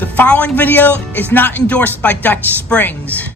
The following video is not endorsed by Dutch Springs.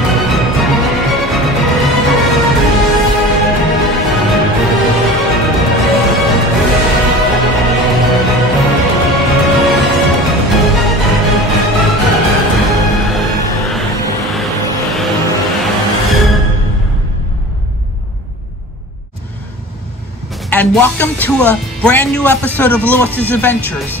And welcome to a brand new episode of Louis's Adventures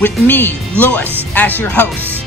with me, Louis, as your host.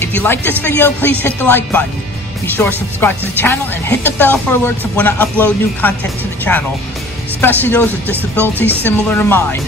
If you like this video, please hit the like button. Be sure to subscribe to the channel and hit the bell for alerts of when I upload new content to the channel, especially those with disabilities similar to mine.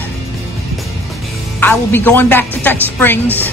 I will be going back to Dutch Springs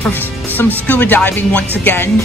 for some scuba diving once again,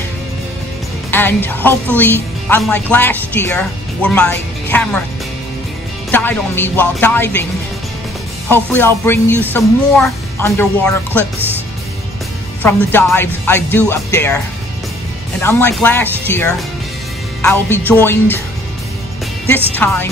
and hopefully, unlike last year, where my camera died on me while diving. Hopefully I'll bring you some more underwater clips from the dives I do up there. And unlike last year, I will be joined this time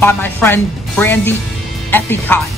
by my friend Brandy Epicott,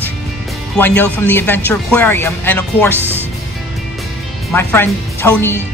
who I know from the Adventure Aquarium, and of course, my friend Tony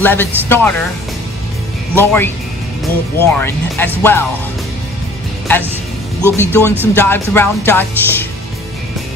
Levitt's daughter, Lori Warren as well. As we'll be doing some dives around Dutch.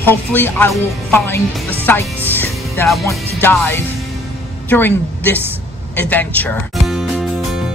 Hopefully I will find the sites that I want to dive during this adventure.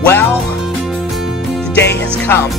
Well, the day has come.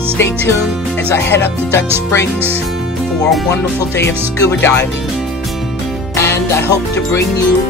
Stay tuned as I head up to Dutch Springs for a wonderful day of scuba diving. And I hope to bring you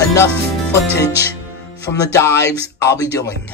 enough footage from the dives I'll be doing.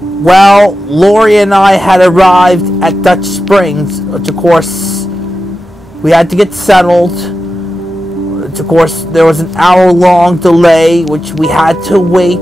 Well, Lori and I had arrived at Dutch Springs, which of course we had to get settled. Which of course there was an hour long delay, which we had to wait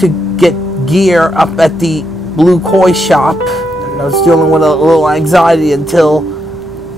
to get gear up at the Blue Koi shop. And I was dealing with a little anxiety until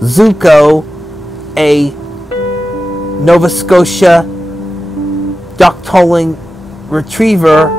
Zuko, a Nova Scotia duck tolling retriever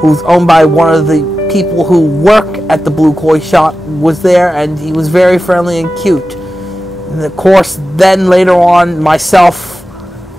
who's owned by one of the people who work at the Blue Koi shop was there and he was very friendly and cute. And of course, then later on, myself,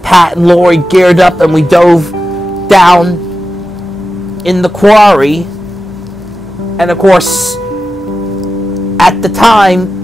Pat, and Lori geared up and we dove down in the quarry. And of course, at the time,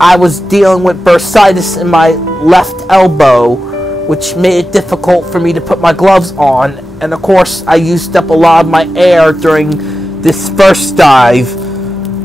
I was dealing with bursitis in my left elbow which made it difficult for me to put my gloves on. And of course, I used up a lot of my air during this first dive.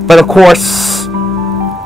But of course,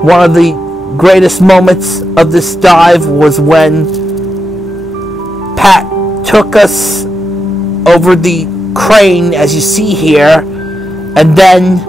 one of the greatest moments of this dive was when Pat took us over the crane, as you see here, and then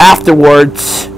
afterwards,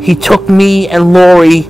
he took me and Lori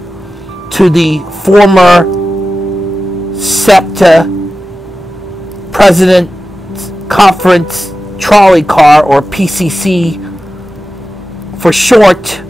to the former SEPTA President Conference Trolley Car, or PCC for short,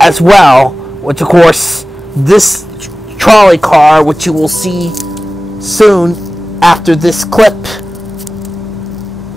as well, which of course, this trolley car, which you will see soon after this clip,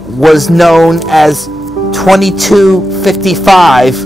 was known as 2255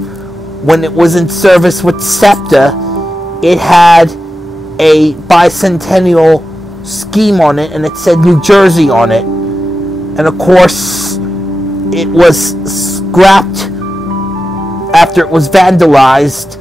when it was in service with SEPTA. It had a bicentennial scheme on it and it said New Jersey on it. And of course, it was scrapped after it was vandalized,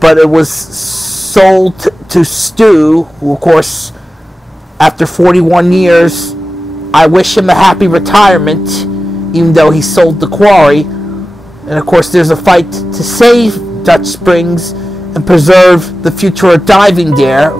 but it was sold to Stu, who, of course, after 41 years, I wish him a happy retirement, even though he sold the quarry. And of course, there's a fight to save Dutch Springs and preserve the future of diving there.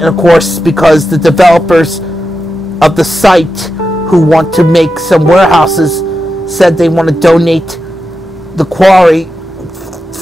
And of course, because the developers of the site who want to make some warehouses said they want to donate the quarry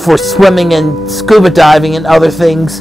for swimming and scuba diving and other things.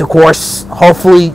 Of course, hopefully,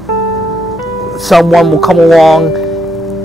someone will come along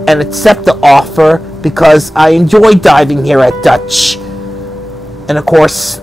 and accept the offer because I enjoy diving here at Dutch. And of course,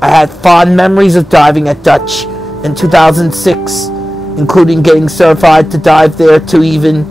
I had fond memories of diving at Dutch in 2006, including getting certified to dive there to even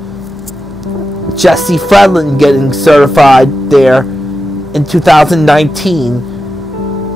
Jessy Fredlund getting certified there in 2019.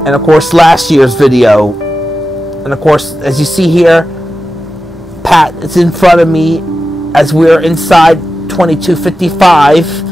And of course, last year's video. And of course, as you see here, Pat is in front of me as we're inside 2255.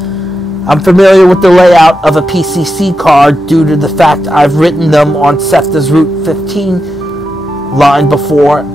I'm familiar with the layout of a PCC card due to the fact I've written them on SEPTA's Route 15 line before.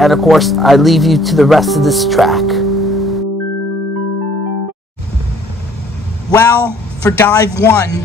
And of course, I leave you to the rest of this track. Well, for dive one,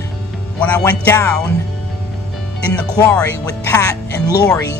when I went down in the quarry with Pat and Lori,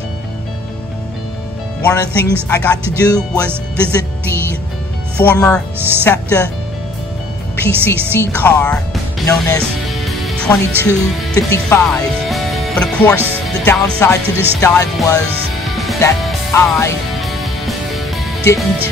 one of the things I got to do was visit the former SEPTA PCC car known as 2255. But of course, the downside to this dive was that I didn't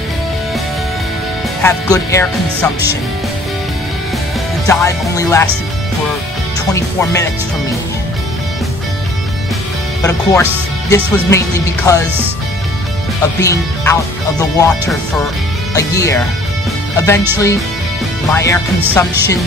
have good air consumption The dive only lasted for 24 minutes for me. But of course, this was mainly because of being out of the water for a year. Eventually, my air consumption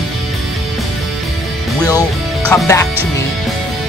will come back to me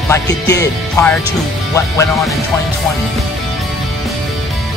like it did prior to what went on in 2020.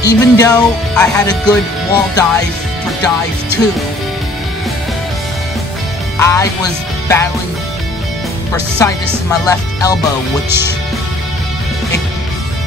Even though I had a good wall dive for dive 2, I was battling bursitis in my left elbow, which it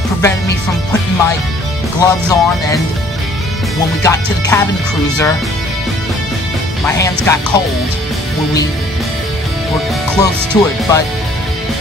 prevented me from putting my gloves on. And when we got to the cabin cruiser, my hands got cold when we were close to it. But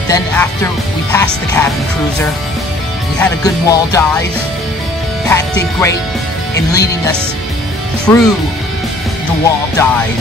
then after we passed the cabin cruiser, we had a good wall dive. Pat did great in leading us through the wall dive.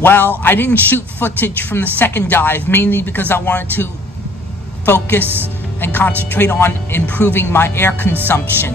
Well, I didn't shoot footage from the second dive mainly because I wanted to focus and concentrate on improving my air consumption.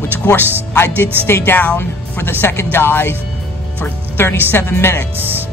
Which, of course, I did stay down for the second dive for 37 minutes.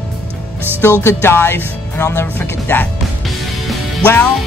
Still a good dive, and I'll never forget that. Well,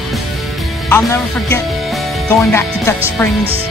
I'll never forget going back to Dutch Springs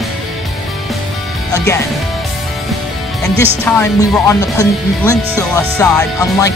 again. And this time we were on the peninsula side, unlike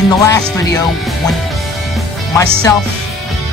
in the last video when myself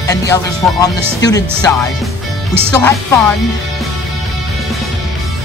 and the others were on the student side. We still had fun.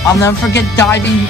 I'll never forget diving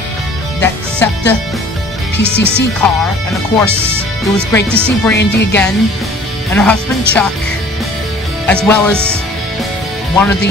that SEPTA PCC car. And of course, it was great to see Brandy again and her husband Chuck, as well as one of the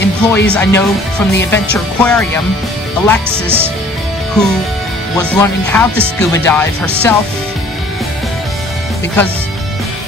employees I know from the Adventure Aquarium, Alexis, who was learning how to scuba dive herself because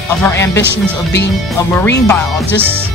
of her ambitions of being a marine biologist.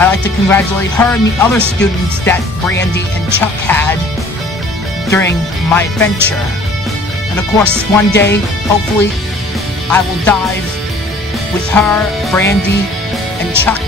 I'd like to congratulate her and the other students that Brandy and Chuck had during my adventure. And of course, one day, hopefully, I will dive with her, Brandy, and Chuck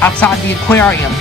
outside the aquarium.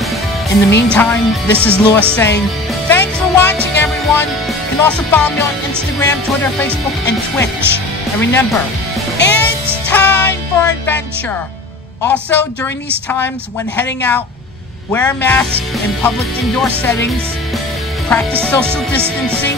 In the meantime, this is Louis saying, thanks for watching, everyone. You can also follow me on Instagram, Twitter, Facebook, and Twitch. And remember, it's time for adventure. Also, during these times when heading out, wear a mask in public indoor settings, practice social distancing,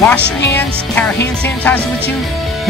wash your hands, carry hand sanitizer with you.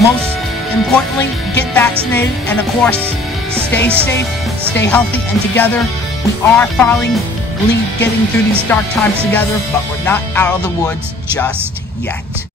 Most importantly, get vaccinated, and of course, stay safe, stay healthy, and together we are finally getting through these dark times together, but we're not out of the woods just yet.